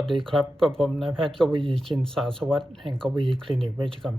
สวัสดีครับกับผมนายแพทย์กวีชินสาสวัสดิ์แห่งกวีคลินิกเวชกรรม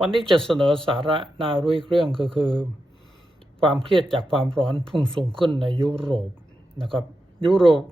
วันนี้จะเสนอสาระน่ารู้อีกเรื่องก็คือ ความเครียดจากความร้อนพุ่งสูงขึ้นในยุโรปนะครับยุโรป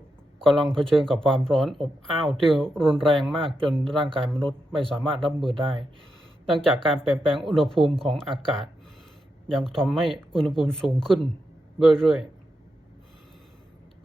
กำลังเผชิญกับความร้อนอบอ้าวที่รุนแรงมากจนร่างกายมนุษย์ไม่สามารถรับมือได้เนื่องจากการเปลี่ยนแปลงอุณหภูมิของอากาศ ยังทำให้อุณหภูมิสูงขึ้นเรื่อยๆ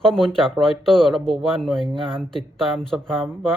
ข้อมูลจากรอยเตอร์ระบุว่าหน่วยงานติดตามสภาวะ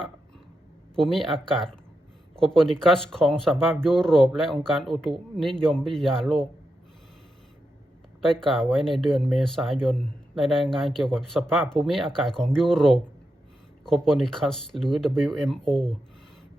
ภูมิอากาศโคเปนิคัสของสหภาพยุโรปและองค์การอุตุนิยมวิทยาโลก ได้กล่าวไว้ในเดือนเมษายน ในรายงานเกี่ยวกับสภาพภูมิอากาศของยุโรปโคเปนิคัสหรือ WMO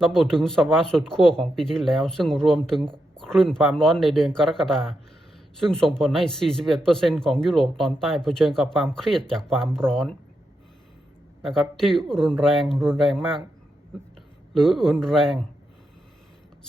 ระบุถึงสภาวะสุดขั้วของปีที่แล้ว ซึ่งรวมถึงคลื่นความร้อนในเดือนกรกฎาคม ซึ่งส่งผลให้ 41%ของยุโรปตอนใต้เผชิญกับความเครียดจากความร้อนนะครับที่รุนแรงรุนแรงมาก หรือรุนแรง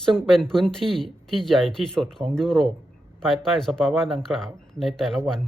ซึ่งเป็นพื้นที่ที่ใหญ่ที่สุดของยุโรป ภายใต้สภาวะดังกล่าวในแต่ละวัน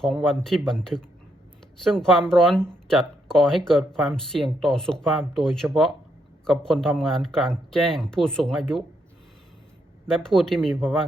ของวันที่บันทึก ซึ่งความร้อนจัดก่อให้เกิดความเสี่ยงต่อสุขภาพโดยเฉพาะกับคนทำงานกลางแจ้งผู้สูงอายุ และผู้ที่มีภาวะ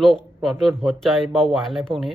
โรคหลอดเลือดหัวใจเบาหวานอะไรพวกนี้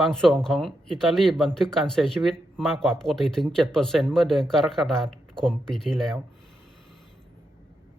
บางส่วนของอิตาลีบันทึกการเสียชีวิตมากกว่าปกติถึง 7%เมื่อเดือนกรกฎาคมปีที่แล้ว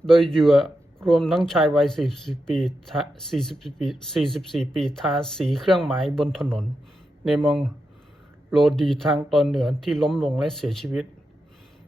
โดยเหยื่อรวมทั้งชายวัย 40 ปีทะ40 ปี 44 ปี ทาสีเครื่องหมายบนถนน ในเมืองโลดีทางตอนเหนือที่ล้มลงและเสียชีวิต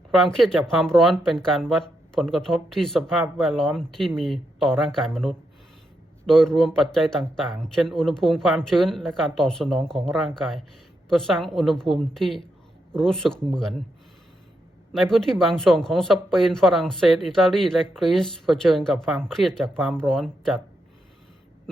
ความเครียดจากความร้อนเป็นการวัดผลกระทบที่สภาพแวดล้อมที่มีต่อร่างกายมนุษย์ โดยรวมปัจจัยต่างๆ เช่น อุณหภูมิความชื้นและการตอบสนองของร่างกาย เพื่อสร้างอุณหภูมิที่รู้สึกเหมือน ในพื้นที่บางส่วนของสเปนฝรั่งเศส อิตาลี และกรีซเผชิญกับความเครียดจากความร้อนจัด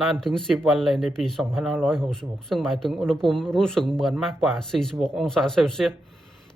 นานถึง 10 วันเลยในปี 2566 ซึ่งหมายถึงอุณหภูมิรู้สึกเหมือนมากกว่า 46 องศาเซลเซียส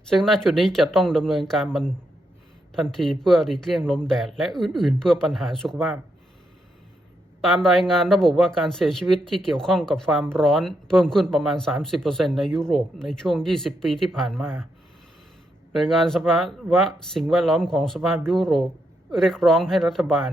ซึ่งณจุดนี้จะต้องดำเนินการมันทันทีเพื่อหลีกเลี่ยงลมแดด และอื่นๆ เพื่อปัญหาสุขภาพ ตามรายงานระบุว่าการเสียชีวิตที่เกี่ยวข้องกับความร้อน เพิ่มขึ้นประมาณ 30%ในยุโรปในช่วง 20 ปีที่ผ่านมาโดยงานสภาวะสิ่งแวดล้อมของสภาพยุโรปเรียกร้องให้รัฐบาล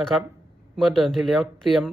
นะครับ เมื่อเดือนที่แล้วเตรียม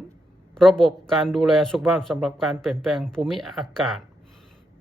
ระบบการดูแลสุขภาพสำหรับการเปลี่ยนแปลงภูมิอากาศ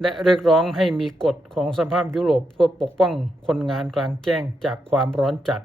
และเรียกร้องให้มีกฎของสภาพยุโรปเพื่อปกป้องคนงานกลางแจ้งจากความร้อนจัด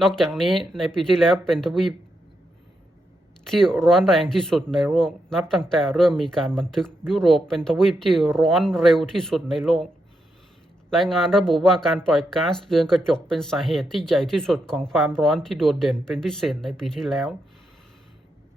นอกจากนี้ในปีที่แล้วเป็นทวีปที่ร้อนแรงที่สุดในโลก นับตั้งแต่เริ่มมีการบันทึกยุโรปเป็นทวีปที่ร้อนเร็วที่สุดในโลก รายงานระบุว่าการปล่อยก๊าซเรือนกระจกเป็นสาเหตุที่ใหญ่ที่สุดของความร้อนที่โดดเด่นเป็นพิเศษในปีที่แล้ว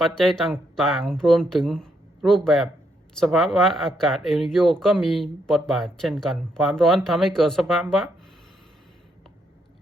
ปัจจัยต่างๆ รวมถึงรูปแบบสภาวะอากาศเอลนิโยก็มีบทบาทเช่นกัน ความร้อนทำให้เกิดสภาวะ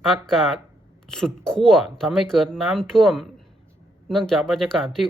อากาศ สุดขั้วทำให้เกิดน้ำท่วม เนื่องจากบรรยากาศที่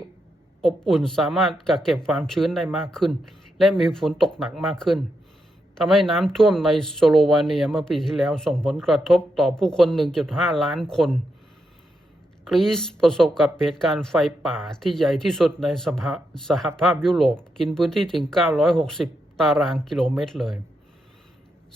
อบอุ่นสามารถกักเก็บความชื้นได้มากขึ้น และมีฝนตกหนักมากขึ้นทำให้น้ำท่วมในสโลวาเนียเมื่อปีที่แล้วส่งผลกระทบต่อผู้คน 1.5 ล้านคน กรีซประสบกับเหตุการณ์ไฟป่าที่ใหญ่ที่สุดในสหสหภาพยุโรปกินพื้นที่ถึง 960 ตารางกิโลเมตรเลย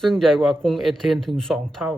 ซึ่งใหญ่กว่ากรุงเอเธนถึง 2 เท่า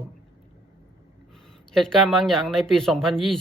เหตุการณ์บางอย่างในปี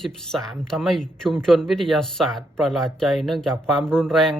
2023ทำให้ชุมชนวิทยาศาสตร์ประหลาดใจ เนื่องจากความรุนแรง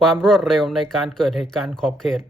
ความรวดเร็วในการเกิดเหตุการณ์ขอบเขต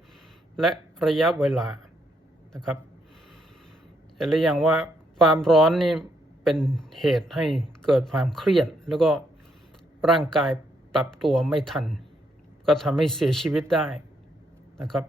และระยะเวลานะครับเห็นหรือยังว่าความร้อนนี่เป็นเหตุให้เกิดความเครียด แล้วก็ร่างกายปรับตัวไม่ทัน ก็ทำให้เสียชีวิตได้นะครับ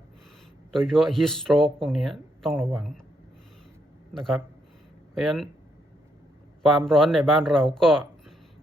โดยเฉพาะฮิสโตรกพวกนี้ต้องระวังนะครับ เพราะฉะนั้น ความร้อนในบ้านเราก็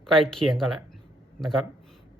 ใกล้เคียงกันแหละนะครับ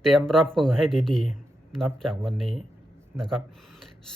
เตรียมรับมือให้ดีๆ นับจากวันนี้นะครับ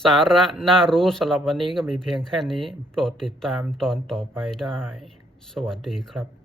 สาระน่ารู้สำหรับวันนี้ก็มีเพียงแค่นี้ โปรดติดตามตอนต่อไปได้ สวัสดีครับ